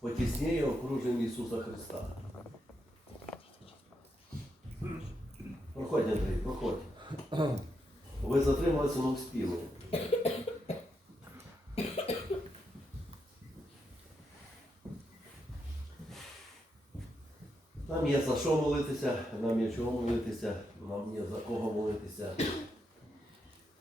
потісніє окруженні Ісуса Христа. Проходь, Андрій, проходь. Ви затрималися на вспіли. Нам є за що молитися, нам є чого молитися, нам є за кого молитися.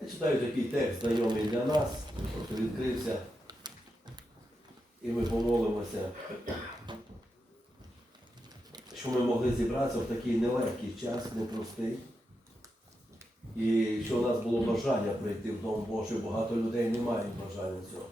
Я читаю такий текст, знайомий для нас, просто відкрився. І ми помолимося, що ми могли зібратися в такий нелегкий час, непростий. І що у нас було бажання прийти в Дом Божий, багато людей не мають бажання цього.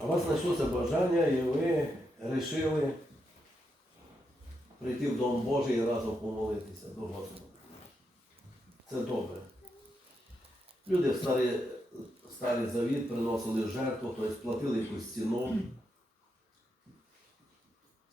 А у вас знайшлося бажання, і ви вирішили прийти в Дом Божий і разом помолитися до Господа. Це добре. Люди в старий, старий завіт приносили жертву, тобто платили якусь ціну.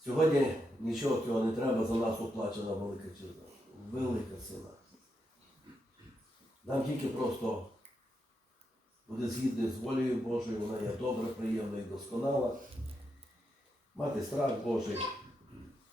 Сьогодні нічого цього не треба, за нас оплачена велика ціна. Велика ціна. Нам тільки просто буде згідно з волею Божою, вона є добра, приємна і досконала. Мати страх Божий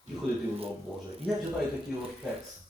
і ходити в Дом Божий. І я читаю такий от текст.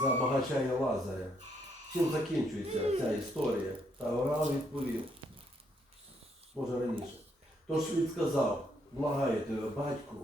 За багача Лазаря. Чим закінчується ця історія? Та Авраам відповів. Може раніше. Тож він сказав, благаю тебе, батьку,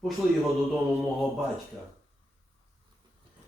пошли його додому мого батька.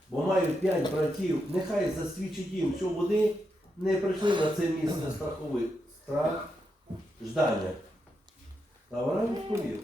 Бо маю п'ять братів, нехай засвідчить їм, що вони не прийшли на це місце страховий страх ждання. Та Авраам відповів.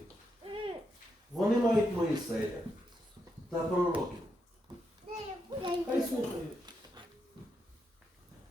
Вони мають Моїсея та пророків. Хай слухають.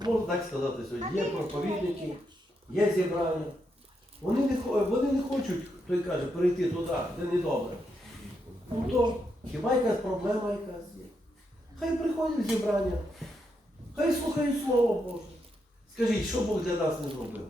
Можна так сказати сьогодні. Є проповідники, є зібрання. Вони не, вони не хочуть, той каже, перейти туди, де недобре. Ну то хіба якась проблема якась є? Хай приходять в зібрання, хай слухають Слово Боже. Скажіть, що Бог для нас не зробив?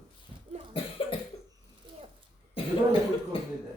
Зібрання хоч кожен день.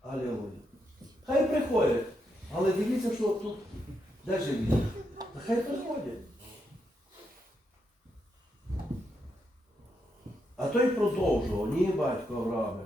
Алілуя. Хай приходять. Але дивіться, що тут де живі. Хай приходять. А той продовжував, ні, батько Аврааме.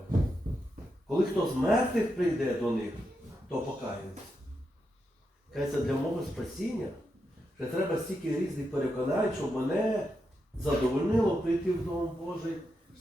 Коли хто з мертвих прийде до них, то покаються. Кається, для мого спасіння, що треба стільки різних переконань, щоб мене задовольнило прийти в Дом Божий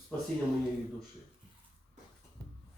спасіння моєї душі.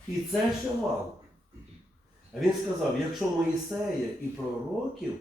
І це ще мало. А він сказав, якщо Моїсея і пророків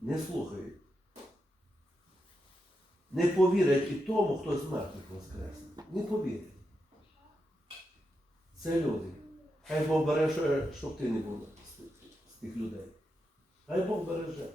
не слухають, не повірять і тому, хто з мертвих воскресне. Не повірять. Це люди. Хай Бог береже, щоб ти не був з тих- людей. Хай Бог береже.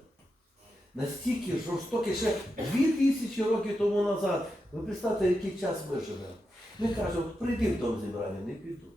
Настільки жорстоке ще дві тисячі років тому назад. Ви представте, який час ми живемо. Ми кажемо, прийди в дом зібрання, не піду.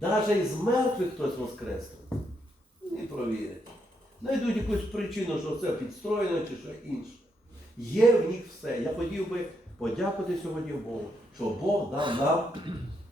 Навіть із мертвих хтось воскресне. Не провірять. Знайдуть якусь причину, що це підстроєно чи що інше. Є в них все. Я хотів би подякувати сьогодні Богу, що Бог дав нам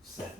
все.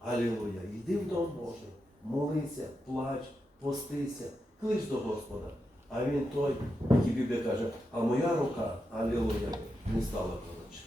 Алілуя. Йди в дом Божий, молися, плач, постися, клич до Господа. А він той, який Біблія каже, а моя рука, алілуя, не стала коротше.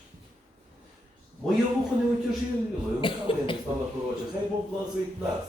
Моє вухо не утяжілило, і рука моя не стала коротше. Хай Бог благословить нас.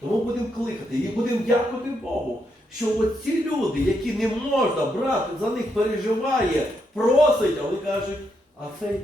Тому будемо кликати і будемо дякувати Богу, що оці люди, які не можна брати, за них переживає, просить, а вони кажуть, а цей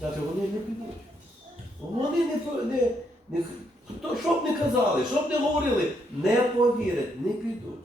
каже, вони не підуть. Вони не, не, не хто, що б не казали, що б не говорили, не повірять, не підуть.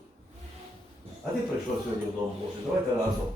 А ти прийшов сьогодні в Дом Божий. Давайте разом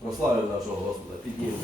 прославимо нашого Господа, піднімемо.